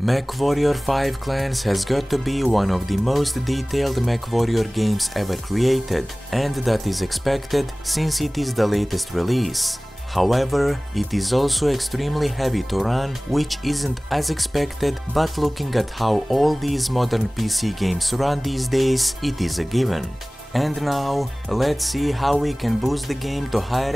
MechWarrior 5 Clans has got to be one of the most detailed MechWarrior games ever created, and that is expected since it is the latest release. However, it is also extremely heavy to run, which isn't as expected, but looking at how all these modern PC games run these days, it is a given. And now, let's see how we can boost the game to higher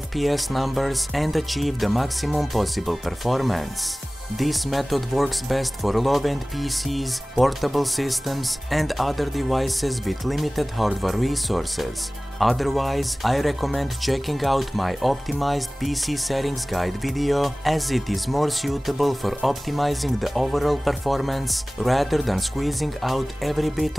FPS numbers and achieve the maximum possible performance. This method works best for low-end PCs, portable systems and other devices with limited hardware resources. Otherwise, I recommend checking out my optimized PC settings guide video as it is more suitable for optimizing the overall performance rather than squeezing out every bit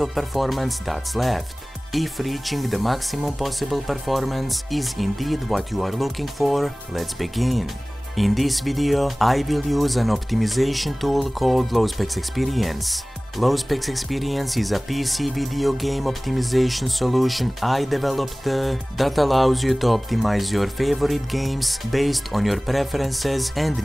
of performance that's left. If reaching the maximum possible performance is indeed what you are looking for, let's begin. In this video, I will use an optimization tool called LowSpecs Experience. LowSpecs Experience is a PC video game optimization solution I developed uh, that allows you to optimize your favorite games based on your preferences and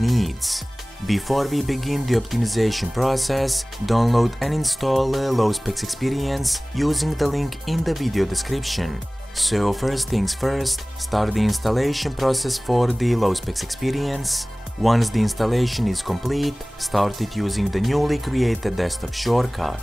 needs. Before we begin the optimization process, download and install uh, LowSpecs Experience using the link in the video description. So first things first, start the installation process for the LowSpecs experience. Once the installation is complete, start it using the newly created desktop shortcut.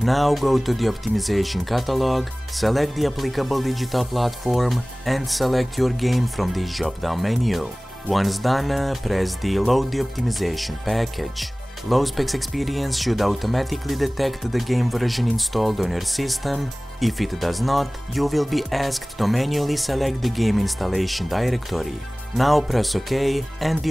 Now go to the optimization catalog, select the applicable digital platform and select your game from the drop-down menu. Once done, uh, press the load the optimization package. LowSpecs Experience should automatically detect the game version installed on your system. If it does not, you will be asked to manually select the game installation directory. Now press OK and the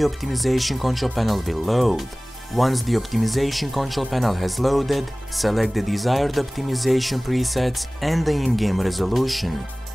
optimization control panel will load. Once the optimization control panel has loaded, select the desired optimization presets and the in-game resolution.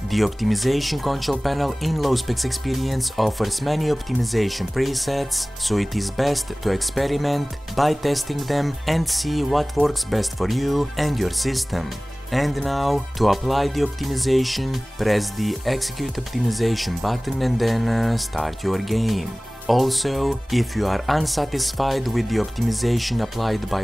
The optimization control panel in LowSpecs Experience offers many optimization presets, so it is best to experiment by testing them and see what works best for you and your system. And now, to apply the optimization, press the execute optimization button and then uh, start your game. Also, if you are unsatisfied with the optimization applied by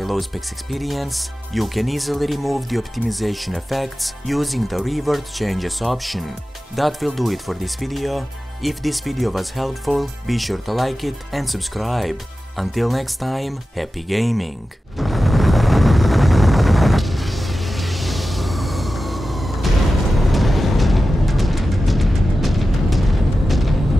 LowSpecs Experience, you can easily remove the optimization effects using the revert changes option. That will do it for this video. If this video was helpful, be sure to like it and subscribe. Until next time, happy gaming!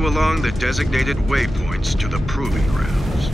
Continue along the designated waypoints to the proving grounds.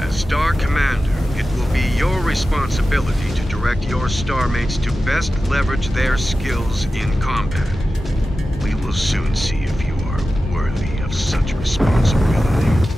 As Star Commander, it will be your responsibility to direct your starmates to best leverage their skills in combat. We will soon see if you are worthy of such responsibility.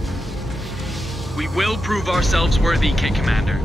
We will prove ourselves worthy, King Commander.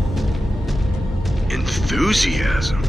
Enthusiasm?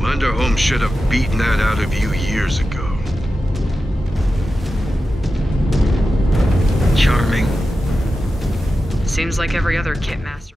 Lunderholm should have beaten that out of you years ago. Seems like every other kit master.